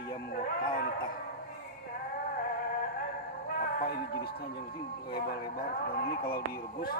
bayam lokal entah apa ini jenisnya yang penting lebar-lebar. Dan ini kalau direbus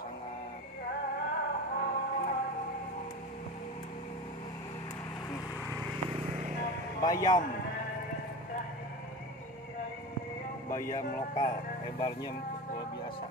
sangat bayam. Bayam lokal lebarnya luar biasa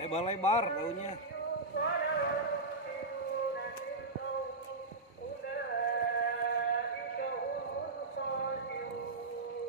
lebar-lebar daunnya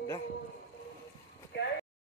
dah